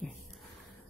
Oke.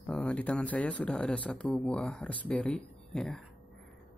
Uh, di tangan saya sudah ada satu buah raspberry ya.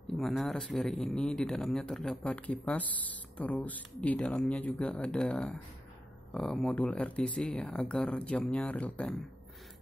Di mana raspberry ini di dalamnya terdapat kipas, terus di dalamnya juga ada uh, modul RTC ya agar jamnya real time.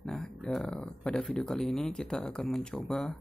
Nah, uh, pada video kali ini kita akan mencoba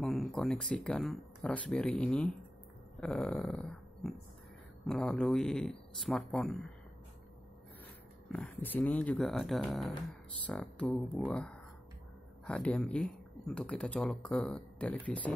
mengkoneksikan raspberry ini uh, melalui smartphone. Nah, di sini juga ada satu buah HDMI untuk kita colok ke televisi.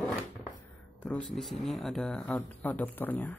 Terus di sini ada adaptornya.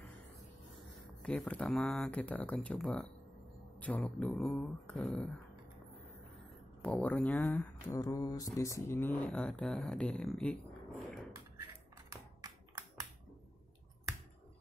Oke, pertama kita akan coba colok dulu ke powernya. Terus di sini ada HDMI.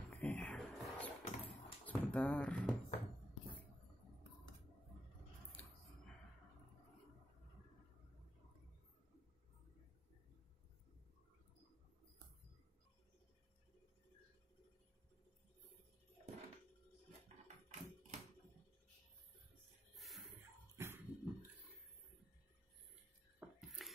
Oke. Sebentar.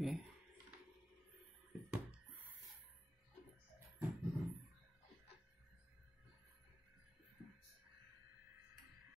Okay